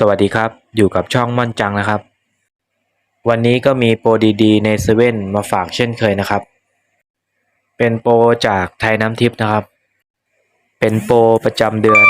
สวัสดีครับ อยู่กับช่องม่อนจังนะครับ วันนี้ก็มีโปรดีๆในเซเว่นมาฝากเช่นเคยนะครับ เป็นโปรจากไทยน้ำทิพย์นะครับ เป็นโปรประจำเดือน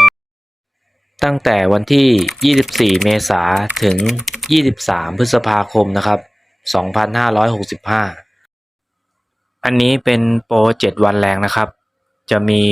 ตั้งแต่วันที่ 24 เมษาถึง 23 พฤษภาคมนะครับ 2565 อันนี้เป็นโปร 7 วันแรงนะครับ จะมี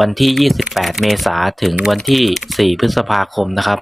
วันที่ 28 เมษาถึงวันที่ 4 พฤษภาคมนะครับ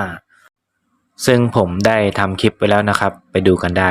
2565 ซึ่งผมได้ทำคลิปไปแล้วนะครับ ไปดูกันได้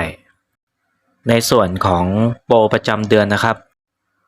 ในส่วนของโปรประจำเดือนนะครับ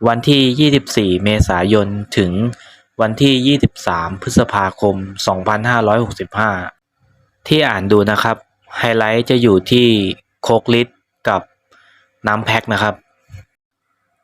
วันที่ 24 เมษายนถึงวันที่ 23 พฤษภาคม 2565 ที่อ่านดูนะครับ ไฮไลท์จะอยู่ที่โคกลิตกับน้ำแพ็คนะครับ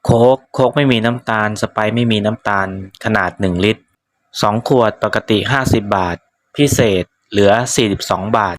โค้กโค้กไม่มีน้ำตาล สไปร์ไม่มีน้ำตาล ขนาด 1 ลิตร 2 ขวดปกติ 50 บาท พิเศษเหลือ 42 บาท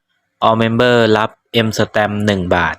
All Member รับ M Stamp 1บาท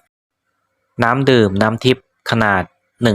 น้ำดื่มน้ำทิพย์ขนาด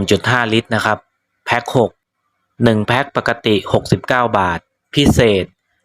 1.5 ลิตรนะครับ แพ็ค6 1 แพ็คปกติ 69 บาท พิเศษ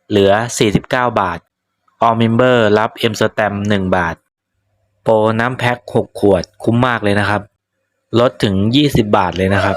เหลือ 49 บาท All Member รับ M Stamp 1บาท โปรน้ำแพ็ค 6 ขวดคุ้มมากเลยนะครับ ลดถึง 20 บาทเลยนะครับ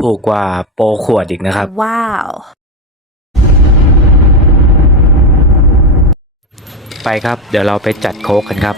ถูกกว่าโปรขวดอีกนะครับ Wow. ไปครับ เดี๋ยวเราไปจัดโค้กกันครับ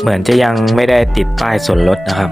เหมือนจะยังไม่ได้ติดป้ายส่วนลดนะครับ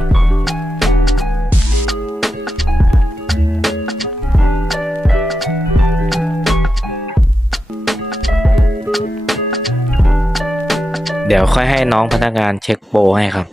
เดี๋ยวค่อยให้น้องพนักงานเช็คโปรให้ครับ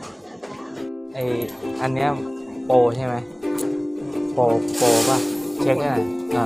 ไออันเนี้ยโปรใช่ไหมโปรโปรป่ะ เช็คให้หน่อยอ่า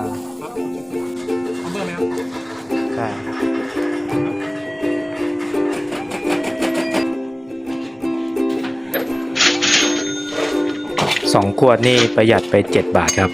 2 ขวดนี่ประหยัดไป 7 บาทครับ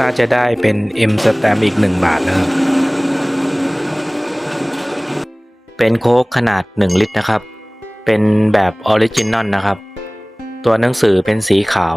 น่าจะได้เป็น M สแตมอีก 1 บาทนะครับ เป็นโค้กขนาด 1 ลิตรนะครับ เป็นแบบออริจินอลนะครับ ตัวหนังสือเป็นสีขาว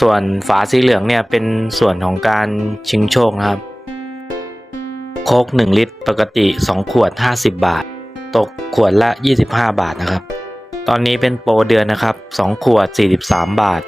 ส่วนฝาสีเหลืองเนี่ยเป็นส่วนของการชิงโชคนะครับ โค้ก 1 ลิตรปกติ 2 ขวด 50 บาท ตกขวดละ 25 บาทนะครับตอนนี้เป็นโปรเดือนนะครับ 2 ขวด 43 บาท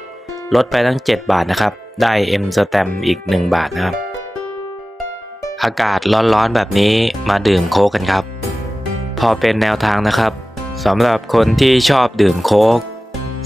ลดไปตั้ง 7 บาทนะครับ ได้ M สแตมอีก 1 บาทนะครับ อากาศร้อนๆแบบนี้มาดื่มโค้กกันครับ พอเป็นแนวทางนะครับสำหรับคนที่ชอบดื่มโค้ก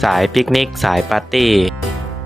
สายปิกนิก สายปาร์ตี้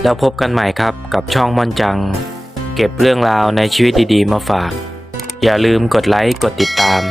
แล้วพบกันใหม่ครับกับช่องม่อนจัง เก็บเรื่องราวในชีวิตดีๆ มาฝาก อย่าลืมกดไลค์กดติดตาม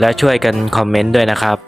และช่วยกันคอมเมนต์ด้วยนะครับ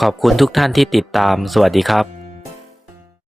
ขอบคุณทุกท่านที่ติดตาม สวัสดีครับ